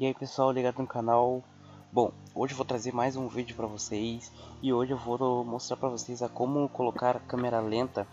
E aí pessoal, ligado no canal. Bom, hoje eu vou trazer mais um vídeo para vocês e hoje eu vou mostrar para vocês a como colocar a câmera lenta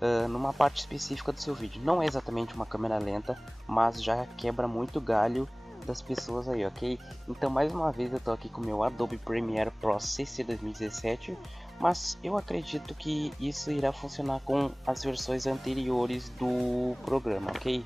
uh, numa parte específica do seu vídeo. Não é exatamente uma câmera lenta, mas já quebra muito galho das pessoas aí, ok? Então mais uma vez eu tô aqui com meu Adobe Premiere Pro CC 2017 mas eu acredito que isso irá funcionar com as versões anteriores do programa, ok?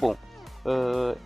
Bom, uh,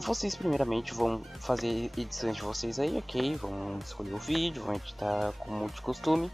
vocês primeiramente vão fazer edições de vocês aí, ok? Vão escolher o vídeo, vão editar como de costume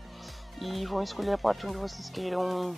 e vão escolher a parte onde vocês queiram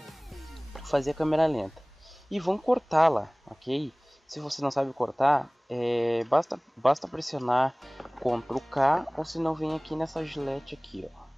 fazer a câmera lenta e vão cortá-la, ok? Se você não sabe cortar, é, basta, basta pressionar Ctrl K ou se não vem aqui nessa gilete aqui, ó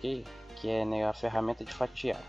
ok? Que é né, a ferramenta de fatiar.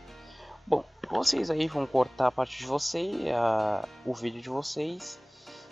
Bom, vocês aí vão cortar a parte de vocês, a, o vídeo de vocês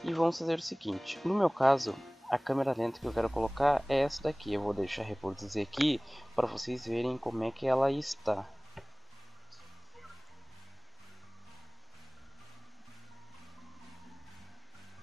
e vamos fazer o seguinte. No meu caso, a câmera lenta que eu quero colocar é essa daqui. Eu vou deixar reproduzir aqui para vocês verem como é que ela está.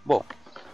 Bom,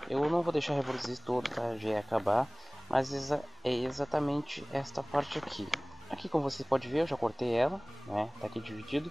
eu não vou deixar reproduzir todo, tá? Já ia acabar, mas é exatamente esta parte aqui. Aqui como você pode ver eu já cortei ela, né? Tá aqui dividido.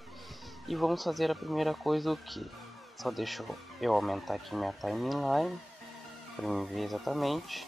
E vamos fazer a primeira coisa o que? Só deixa eu aumentar aqui minha timeline para me ver exatamente.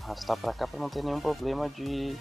Arrastar para cá para não ter nenhum problema de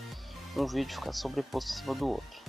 um vídeo ficar sobreposto em cima do outro.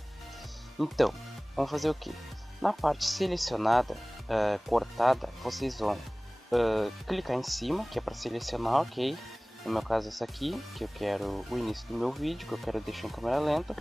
Então, vamos fazer o que? Na parte selecionada, uh, cortada, vocês vão uh, clicar em cima, que é para selecionar, ok? no meu caso essa aqui, que eu quero o início do meu vídeo, que eu quero deixar em câmera lenta,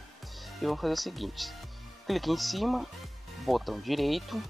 e vamos fazer o seguinte, clique em cima, botão direito,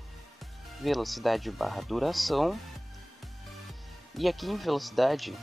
velocidade barra duração, e aqui em velocidade,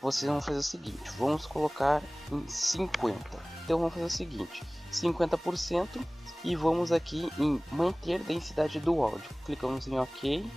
vocês vão fazer o seguinte, vamos colocar em 50, então vamos fazer o seguinte, 50% e vamos aqui em manter densidade do áudio, clicamos em ok,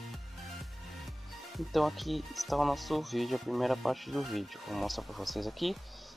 então aqui está o nosso vídeo, a primeira parte do vídeo. Vou mostrar para vocês aqui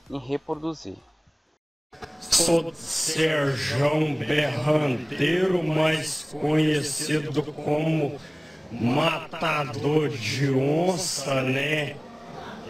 em reproduzir. Sou Serjão Berranteiro, mais conhecido como Matador de Onça, né?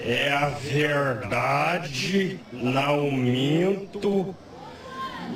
É a verdade, não minto.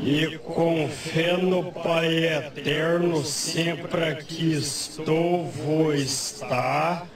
E com fé no Pai Eterno, sempre aqui estou, vou estar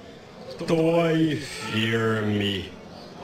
Estou aí firme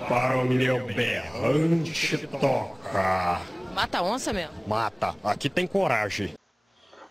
para o meu berrante tocar. Mata onça mesmo? Mata, aqui tem coragem.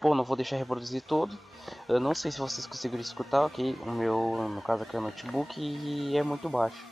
Bom, não vou deixar reproduzir todo. Eu não sei se vocês conseguiram escutar, ok? O meu, no caso aqui é o notebook e é muito baixo.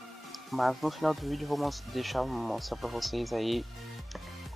Mas no final do vídeo eu vou deixar mostrar para vocês aí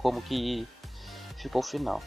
como que ficou o final.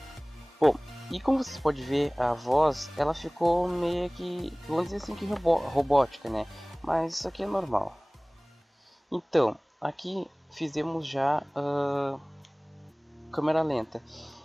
Bom, e como vocês podem ver, a voz, ela ficou meio que, vamos dizer assim, que robótica, né? Mas isso aqui é normal. Então, aqui fizemos já uh, câmera lenta.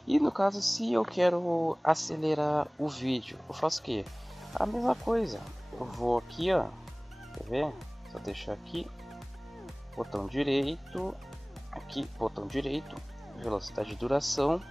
E no caso, se eu quero acelerar o vídeo, eu faço o que? A mesma coisa. Eu vou aqui, ó. Quer ver? Só deixar aqui. Botão direito. Aqui, botão direito. Velocidade de duração.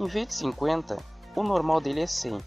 Em vez de 50, o normal dele é 100.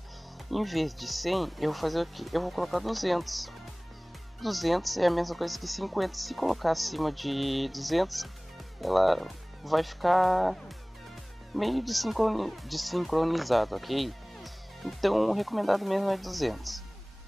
Em vez de 100, eu vou fazer o que? Eu vou colocar 200. 200 é a mesma coisa que 50. Se colocar acima de 200, ela vai ficar meio desincronizado, ok? Então o recomendado mesmo é 200.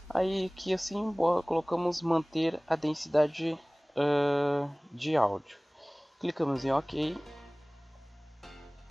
Aí aqui assim colocamos manter a densidade uh, de áudio. Clicamos em OK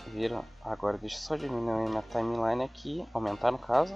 Viram? Agora deixa eu só diminuir minha timeline aqui, aumentar no caso.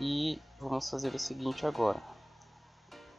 E vamos fazer o seguinte agora.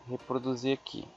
Reproduzir aqui.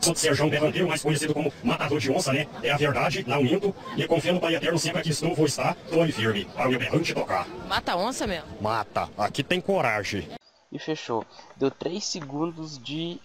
Sou Sérgio Berranteiro, mais conhecido como Matador de Onça, né? É a verdade, não minto. E confio no Pai Eterno, sempre aqui estou, vou estar. Aí firme, para o meu berrante tocar. Mata onça mesmo? Mata, aqui tem coragem. E fechou. Deu 3 segundos de,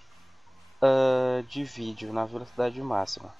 uh, de vídeo na velocidade máxima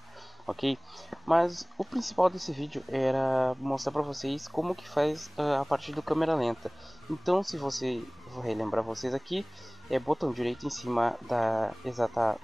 ok? Mas o principal desse vídeo era mostrar para vocês como que faz uh, a partir do câmera lenta. Então, se você vou relembrar vocês aqui, é botão direito em cima da exata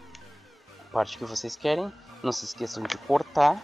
parte que vocês querem. Não se esqueçam de cortar,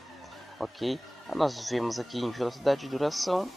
ok? Nós vemos aqui em velocidade de duração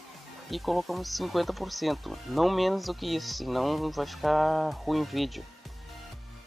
e colocamos 50%, não menos do que isso, senão vai ficar ruim o vídeo.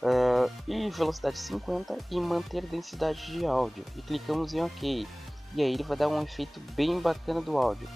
Uh, e velocidade 50 e manter densidade de áudio e clicamos em OK. E aí ele vai dar um efeito bem bacana do áudio.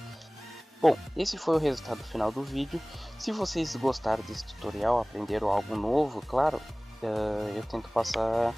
Bom, esse foi o resultado final do vídeo. Se vocês gostaram desse tutorial, aprenderam algo novo, claro, uh, eu tento passar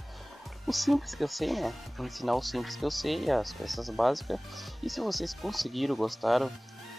o simples que eu sei, né? Ensinar o simples que eu sei, as coisas básicas. E se vocês conseguiram, gostaram,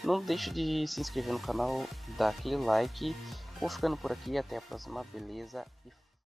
não deixe de se inscrever no canal, dar aquele like. Vou ficando por aqui, até a próxima, beleza? E